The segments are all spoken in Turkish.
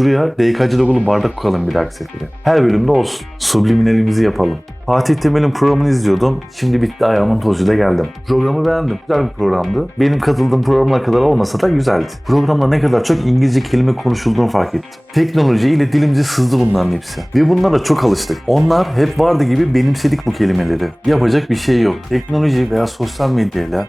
Şuraya DKC logolu bardak koyalım bir dahaki sefere. Her bölümde olsun. Subliminalimizi yapalım. Fatih Temel'in programını izliyordum. Şimdi bitti ayağımın tozuyla geldim. Programı beğendim. Güzel bir programdı. Benim katıldığım programlar kadar olmasa da güzeldi. Programda ne kadar çok İngilizce kelime konuşulduğunu fark ettim. Teknoloji ile dilimize sızdı bunların hepsi. Ve bunlara çok alıştık. Onlar hep vardı gibi benimsedik bu kelimeleri. Yapacak bir şey yok. Teknoloji veya sosyal medyayla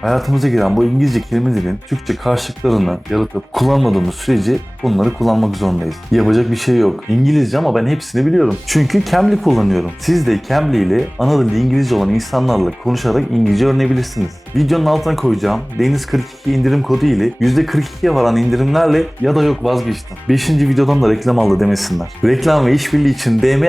hayatımıza giren bu İngilizce kelimelerin Türkçe karşılıklarını yaratıp kullanmadığımız sürece bunları kullanmak zorundayız. Yapacak bir şey yok. İngilizce ama ben hepsini biliyorum. Çünkü Cambly kullanıyorum. Siz de Cambly ile ana dili İngilizce olan insanlarla konuşarak İngilizce öğrenebilirsiniz. Videonun altına koyacağım Deniz 42 indirim kodu ile %42'ye varan indirimlerle ya da yok vazgeçtim. 5. videodan da reklam aldı demesinler. Reklam ve işbirliği için DM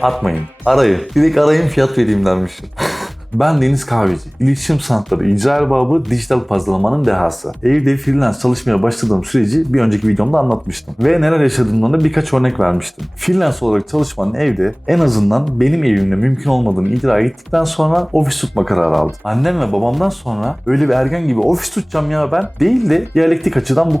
atmayın. Arayın. Direkt arayın fiyat vereyim dermişim. Ben Deniz Kahveci. İletişim sanatları icra erbabı, dijital pazarlamanın dehası. Evde freelance çalışmaya başladığım süreci bir önceki videomda anlatmıştım. Ve neler yaşadığımdan da birkaç örnek vermiştim. Freelance olarak çalışmanın evde en azından benim evimde mümkün olmadığını idrak ettikten sonra ofis tutma kararı aldım. Annem ve babamdan sonra öyle bir ergen gibi ofis tutacağım ya ben değil de diyalektik açıdan bu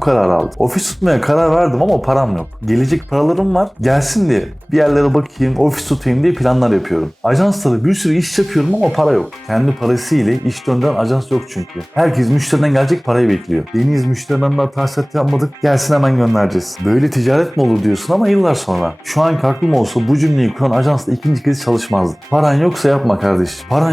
kararı aldım. Ofis tutmaya karar verdim ama param yok. Gelecek paralarım var. Gelsin diye bir yerlere bakayım, ofis tutayım diye planlar yapıyorum. Ajanslara bir sürü iş yapıyorum ama para yok. Kendi parası ile iş döndüren ajans yok çünkü. Herkes müşteriden gelecek parayı bekliyor. Deniz müşteriden daha tahsilat yapmadık gelsin hemen göndereceğiz. Böyle ticaret mi olur diyorsun ama yıllar sonra. Şu anki aklım olsa bu cümleyi kuran ajansla ikinci kez çalışmazdı. Paran yoksa yapma kardeşim. Paran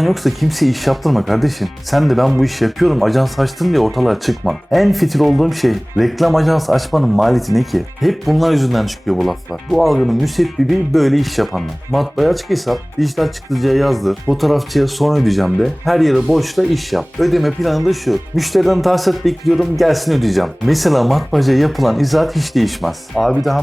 yoksa kimseye iş yaptırma kardeşim. Sen de ben bu işi yapıyorum ajans açtım diye ortalığa çıkma. En fitil olduğum şey reklam ajans açmanın maliyeti ne ki? Hep bunlar yüzünden çıkıyor bu laflar. Bu algının müsebbibi böyle iş yapanlar. Matbaaya açık hesap, dijital çıktıcıya yazdır, fotoğrafçıya sonra ödeyeceğim de, her yere borçla iş yap. Ödeme planı da şu. Müşteriden tahsilat bekliyorum gelsin ödeyeceğim. Mesela matbaacıya yapılan izahat hiç değişmez. Abi daha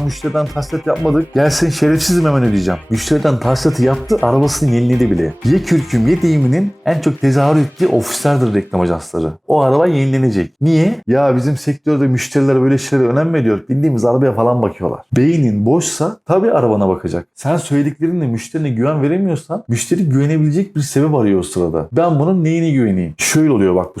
müşteriden tahsilat yapmadık. Gelsin şerefsizim hemen ödeyeceğim. Müşteriden tahsilatı yaptı arabasını yeniledi bile. Ye kürküm ye deyiminin en çok tezahür ettiği ofislerdir reklam ajansları. O araba yenilenecek. Niye? Ya bizim sektörde müşteriler böyle şeylere önem mi ediyor? Bindiğimiz arabaya falan bakıyorlar. Beynin boşsa tabii arabana bakacak. Sen söylediklerinle müşterine güven veremiyorsan müşteri güvenebilecek bir sebep arıyor sırada. Ben bunun neyine güveneyim? Şöyle oluyor bak bu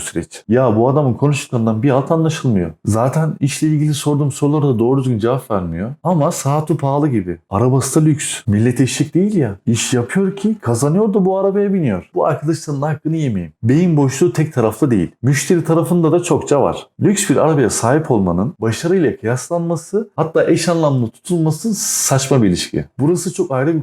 süreç. Ya bu adamın konuştuklarından bir alt anlaşılmıyor. Zaten işle ilgili sorduğum sorulara da doğru düzgün cevap vermiyor. Ama saati pahalı gibi. Arabası da lüks. Millet eşek değil ya. İş yapıyor ki kazanıyor da bu arabaya biniyor. Bu arkadaşların hakkını yemeyeyim. Beyin boşluğu tek taraflı değil. Müşteri tarafında da çokça var. Lüks bir arabaya sahip olmanın başarıyla kıyaslanması hatta eş anlamlı tutulması saçma bir ilişki. Burası çok ayrı bir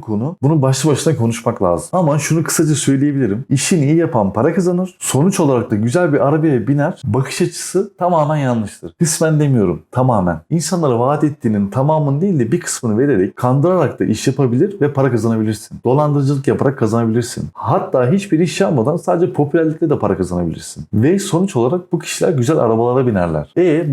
konu. Bunu başlı başına konuşmak lazım. Ama şunu kısaca söyleyebilirim. İşini iyi yapan para kazanır. Sonuç olarak da güzel bir arabaya biner. Bakış açısı tamamen yanlıştır. Kısmen demiyorum. Tamamen. İnsanlara vaat ettiğinin tamamını değil de bir kısmını vererek kandırarak da iş yapabilir ve para kazanabilirsin. Dolandırıcılık yaparak kazanabilirsin. Hatta hiçbir iş yapmadan sadece popülerlikle de para kazanabilirsin. Ve sonuç olarak bu kişiler güzel arabalara binerler. E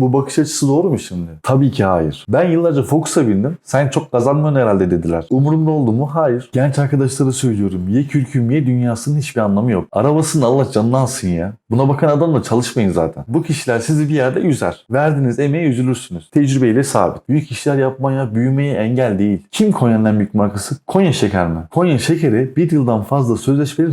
bu bakış açısı doğru mu şimdi? Tabii ki hayır. Ben yıllarca Focus'a bindim. Sen çok kazanmıyorsun herhalde dediler. Umurumda oldu mu? Hayır. Genç arkadaşlara söylüyorum. Ye kürküm ye dünyasının hiçbir anlamı yok. Arabasını Allah canını alsın ya. Buna bakan adamla çalışmayın zaten. Bu kişiler sizi bir yerde üzer. Verdiğiniz emeğe üzülürsünüz. Tecrübeyle sabit. Büyük işler yapmaya, büyümeye engel değil. Kim Konya'nın en büyük markası? Konya Şeker mi? Konya Şeker'i bir yıldan fazla sözleşmeli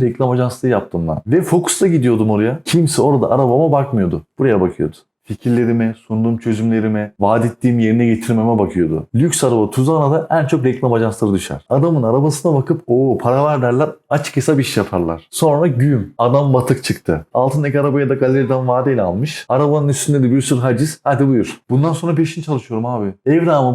reklam ajanslığı yaptım ben. Ve Focus'ta gidiyordum oraya. Kimse orada arabama bakmıyordu. Buraya bakıyordu fikirlerime, sunduğum çözümlerime, vaat ettiğim yerine getirmeme bakıyordu. Lüks araba tuzağına da en çok reklam ajansları düşer. Adamın arabasına bakıp o para var derler, açık hesap iş yaparlar. Sonra güm, adam batık çıktı. Altındaki arabayı da galeriden vadeyle almış. Arabanın üstünde de bir sürü haciz, hadi buyur. Bundan sonra peşin çalışıyorum abi. Evrağımı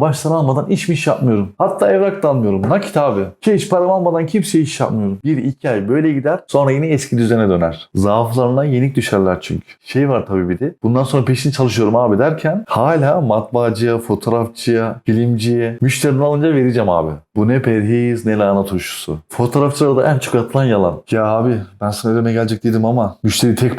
baştan almadan iş mi iş yapmıyorum. Hatta evrak da almıyorum. Nakit abi. Hiç param almadan kimseye iş yapmıyorum. Bir iki ay böyle gider, sonra yine eski düzene döner. Zaaflarından yenik düşerler çünkü. Şey var tabii bir de. Bundan sonra peşin çalışıyorum abi derken hala matbaacıya, fotoğrafçıya, filmciye müşteriden alınca vereceğim abi. Bu ne perhiz ne lahana turşusu. Fotoğrafçılara da en çok atılan yalan. Ya abi ben sana ödeme gelecek dedim ama müşteri tek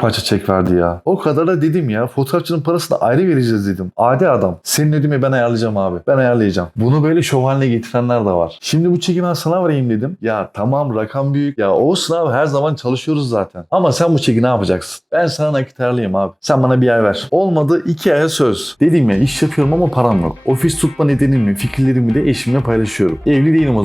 parça çek verdi ya. O kadar da dedim ya fotoğrafçının parasını ayrı vereceğiz dedim. Adi adam. Senin ödemeyi ben ayarlayacağım abi. Ben ayarlayacağım. Bunu böyle şov haline getirenler de var. Şimdi bu çeki ben sana vereyim dedim. Ya tamam rakam büyük. Ya olsun abi her zaman çalışıyoruz zaten. Ama sen bu çeki ne yapacaksın? Ben sana nakit ayarlayayım abi. Sen bana bir ay ver. Olmadı Olmadı iki aya söz. Dedim ya iş yapıyorum ama param yok. Ofis tutma nedenimi, fikirlerimi de eşimle paylaşıyorum. Evli değilim o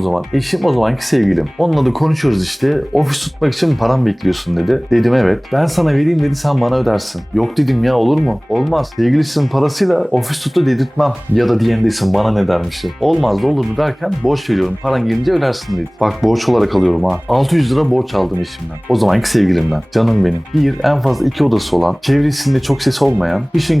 zaman. Eşim o zamanki sevgilim. Onunla da konuşuyoruz işte. Ofis tutmak için param bekliyorsun dedi. Dedim evet. Ben sana vereyim dedi sen bana ödersin. Yok dedim ya olur mu? Olmaz. Sevgilisinin parasıyla ofis tuttu dedirtmem. Ya da diyen değilsin bana ne dermişim. Olmaz da olur mu derken borç veriyorum. Paran gelince ödersin dedi. Bak borç olarak alıyorum ha. 600 lira borç aldım eşimden. O zamanki sevgilimden. Canım benim. Bir en fazla iki odası olan, çevresinde çok ses olmayan, kışın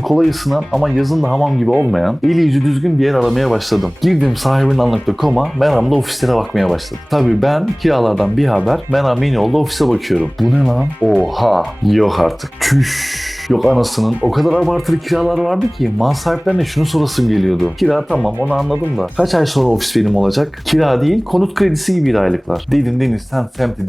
kolay ısınan ama yazın da hamam gibi olmayan, eli yüzü düzgün bir yer aramaya başladım. Girdim sahibinden.com'a, Meram'da ofislere bakmaya başladım. Tabii ben kiralardan bir haber, Meram yeni oldu ofise bakıyorum. Bu ne lan? Oha! Yok artık. Çüş! Yok anasının o kadar abartılı kiralar vardı ki mal sahiplerine şunu sorasım geliyordu. Kira tamam onu anladım da kaç ay sonra ofis benim olacak? Kira değil konut kredisi gibi aylıklar. Dedim Deniz sen semti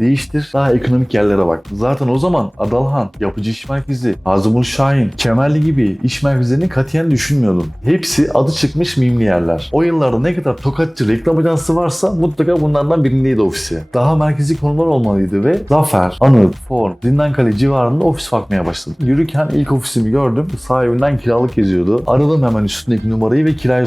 değiştir daha ekonomik yerlere bak. Zaten o zaman Adalhan, Yapıcı İş Merkezi, Hazımur Şahin, Kemerli gibi iş merkezlerini katiyen düşünmüyordum. Hepsi adı çıkmış mimli yerler. O yıllarda ne kadar tokatçı reklam ajansı varsa mutlaka bunlardan birindeydi ofisi. Daha merkezi konular olmalıydı ve Zafer, Anıt, Form, Zindankale civarında ofis bakmaya başladım. Yürürken ilk ofisimi gördüm. Sahibinden kiralık yazıyordu. Aradım hemen üstündeki numarayı ve kirayı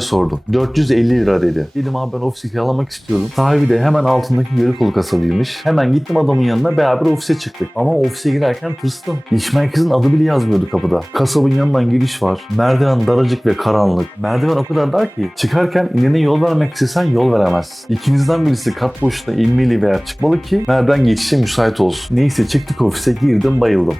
sordum. 450 lira dedi. Dedim abi ben ofisi kiralamak istiyorum. Sahibi de hemen altındaki yarı kolu kasabıymış. Hemen gittim adamın yanına beraber ofise çıktık. Ama ofise girerken tırstım. İş merkezinin adı bile yazmıyordu kapıda. Kasabın yanından giriş var. Merdiven daracık ve karanlık. Merdiven o kadar dar ki çıkarken inene yol vermek istesen yol veremez. İkinizden birisi kat boşuna inmeli veya çıkmalı ki merdiven geçişe müsait olsun. Neyse çıktık ofise girdim bayıldım.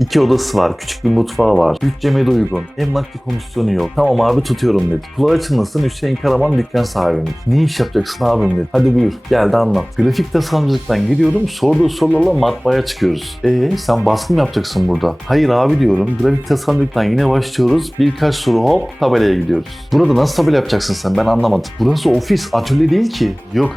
İki odası var. Küçük bir mutfağı var. Bütçeme de uygun. Emlakçı komisyonu yok. Tamam abi tutuyorum dedi. Kulağı açılmasın Hüseyin Karaman dükkan sahibimiz. Ne iş yapacaksın abim dedi. Hadi buyur gel de anlat. Grafik tasarımcılıktan giriyorum. Sorduğu sorularla matbaaya çıkıyoruz. Eee sen baskı mı yapacaksın burada? Hayır abi diyorum. Grafik tasarımcılıktan yine başlıyoruz. Birkaç soru hop tabelaya gidiyoruz. Burada nasıl tabela yapacaksın sen? Ben anlamadım. Burası ofis, atölye değil ki. Yok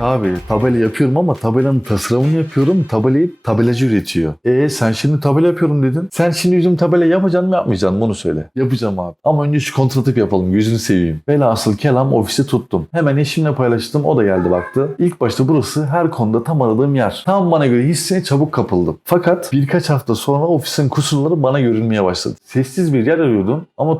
abi tabela yapıyorum ama tabelanın tasarımını yapıyorum. Tabelayı tabelacı üretiyor. Eee sen şimdi tabela yapıyorum dedin. Sen şimdi yüzüm tabela yapacaksın mı yapmayacaksın onu söyle. Yapacağım abi. Ama önce şu kontratı bir yapalım. Gözünü seveyim. Velhasıl kelam ofisi tuttum. Hemen eşimle paylaştım. O da geldi baktı. İlk başta burası her konuda tam aradığım yer. Tam bana göre hissine çabuk kapıldım. Fakat birkaç hafta sonra ofisin kusurları bana görünmeye başladı. Sessiz bir yer arıyordum ama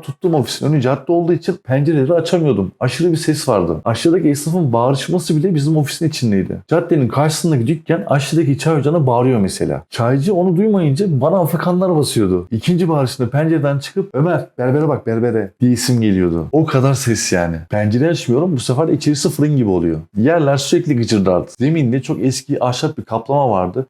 tuttuğum ofisin önü cadde olduğu için pencereleri açamıyordum. Aşırı bir ses vardı. Aşağıdaki esnafın bağırışması bile bizim ofisin içindeydi. Caddenin karşısındaki dükkan aşağıdaki çay ocağına bağırıyor mesela. Çaycı onu duymayınca bana afakanlar basıyordu. İkinci bağırışında pencereden çıkıp Ömer berbere bak berbere diye isim geliyordu. O kadar ses yani. Pencere açmıyorum bu sefer içerisi fırın gibi oluyor. Yerler sürekli gıcırdardı. Zeminde çok eski ahşap bir kaplama vardı.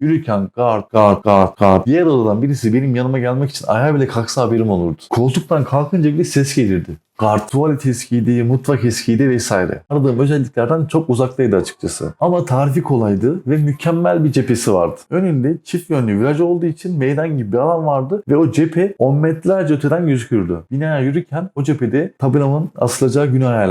Yürürken gard gard gard gard. Diğer odadan birisi benim yanıma gelmek için ayağa bile kalksa haberim olurdu. Koltuktan kalkınca bile ses gelirdi. Gard tuvalet eskiydi, mutfak eskiydi vesaire. Aradığım özelliklerden çok uzaktaydı açıkçası. Ama tarifi kolaydı ve mükemmel bir cephesi vardı. Önünde çift yönlü viraj olduğu için meydan gibi bir alan vardı ve o cephe 10 metrelerce öteden gözükürdü. Binaya yürürken o cephede tabelamın asılacağı günü hayal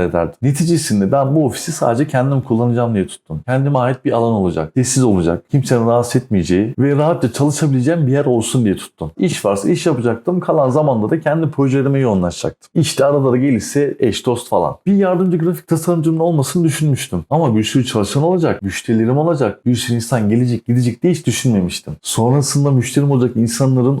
ederdim. Neticesinde ben bu ofisi sadece kendim kullanacağım diye tuttum. Kendime ait bir alan olacak, sessiz olacak, kimsenin rahatsız etmeyeceği ve rahatça çalışabileceğim bir yer olsun diye tuttum. İş varsa iş yapacaktım, kalan zamanda da kendi projelerime yoğunlaşacaktım. İşte arada da gelirse eş dost falan. Bir yardımcı grafik tasarımcının olmasını düşünmüştüm. Ama bir sürü çalışan olacak, müşterilerim olacak, bir sürü insan gelecek gidecek diye hiç düşünmemiştim. Sonrasında müşterim olacak insanların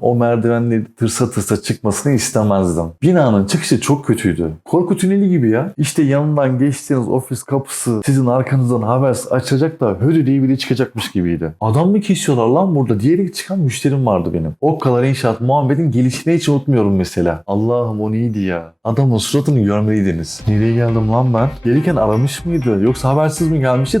o merdivenleri tırsa tırsa çıkmasını istemezdim. Binanın çıkışı çok kötüydü. Korku tüneli gibi ya. İşte yanından geçtiğiniz ofis kapısı sizin arkanızdan habersiz açacak da hödü diye biri çıkacakmış gibiydi. Adam mı kesiyorlar lan burada diyerek çıkan müşterim vardı benim. O kadar inşaat Muhammed'in gelişini hiç unutmuyorum mesela. Allah'ım o neydi ya. Adamın suratını görmeliydiniz. Nereye geldim lan ben? Gelirken aramış mıydı? Yoksa habersiz mi gelmişti?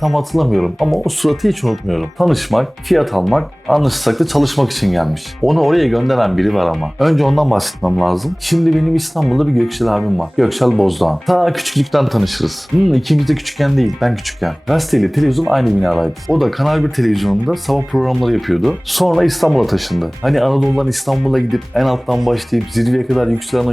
Tam hatırlamıyorum. Ama o suratı hiç unutmuyorum. Tanışmak, fiyat almak, anlaşırsak da çalışmak için gelmiş. Onu oraya gönderen biri var ama. Önce ondan bahsetmem lazım. Şimdi benim İstanbul'da bir Göksel abim var. Göksel Bozdoğan. Ta küçüklükten tanışırız. Hmm, ikimiz de küçükken değil, ben küçükken. Gazeteyle televizyon aynı binadaydı. O da Kanal 1 televizyonunda sabah programları yapıyordu. Sonra İstanbul'a taşındı. Hani Anadolu'dan İstanbul'a gidip en alttan başlayıp zirveye kadar yükselen o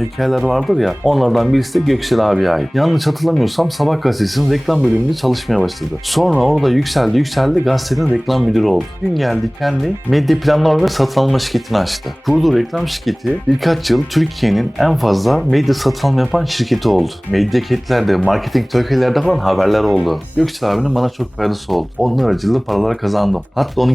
hikayeler vardır ya. Onlardan Onlardan birisi de Göksel abiye ait. Yanlış hatırlamıyorsam Sabah gazetesinin reklam bölümünde çalışmaya başladı. Sonra orada yükseldi yükseldi gazetenin reklam müdürü oldu. Gün geldi kendi medya planlama ve satın alma şirketini açtı. Kurduğu reklam şirketi birkaç yıl Türkiye'nin en fazla medya satın alma yapan şirketi oldu. Medyaketlerde, marketing tökelerde falan haberler oldu. Göksel abinin bana çok faydası oldu. Onun aracılığıyla paralar kazandım. Hatta onun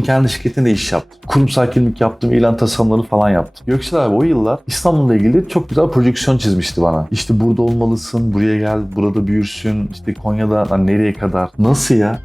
kendi şirketinde iş yaptım. Kurumsal kimlik yaptım, ilan tasarımları falan yaptım. Göksel abi o yıllar İstanbul'la ilgili çok güzel projeksiyon çizmişti bana. İşte burada olmalısın, buraya gel, burada büyürsün, işte Konya'da lan nereye kadar. Nasıl ya?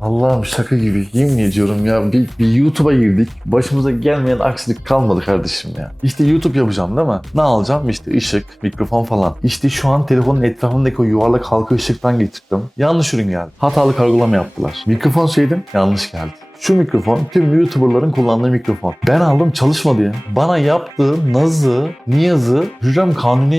Allah'ım şaka gibi yemin ediyorum ya bir, bir YouTube'a girdik. Başımıza gelmeyen aksilik kalmadı kardeşim ya. İşte YouTube yapacağım değil mi? Ne alacağım? İşte ışık, mikrofon falan. İşte şu an telefonun etrafındaki o yuvarlak halka ışıktan getirdim. Yanlış ürün geldi. Hatalı kargolama yaptılar. Mikrofon söyledim yanlış geldi. Şu mikrofon tüm YouTuber'ların kullandığı mikrofon. Ben aldım çalışmadı ya. Bana yaptığı nazı, niyazı Hürrem Kanuni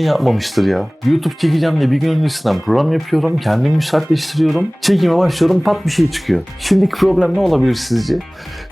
yapmamıştır ya. YouTube çekeceğim diye bir gün öncesinden program yapıyorum. Kendimi müsaitleştiriyorum. Çekime başlıyorum pat bir şey çıkıyor. Şimdiki problem ne olabilir sizce?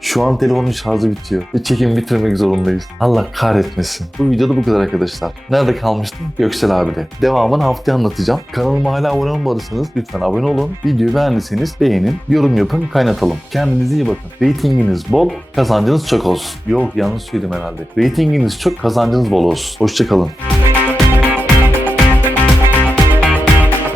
Şu an telefonun şarjı bitiyor. Ve çekimi bitirmek zorundayız. Allah kahretmesin. Bu videoda bu kadar arkadaşlar. Nerede kalmıştım? Göksel abide. Devamını haftaya anlatacağım. Kanalıma hala abone olmadıysanız lütfen abone olun. Videoyu beğendiyseniz beğenin, yorum yapın, kaynatalım. Kendinize iyi bakın. Ratinginiz bol, kazancınız çok olsun. Yok yanlış söyledim herhalde. Ratinginiz çok, kazancınız bol olsun. Hoşçakalın.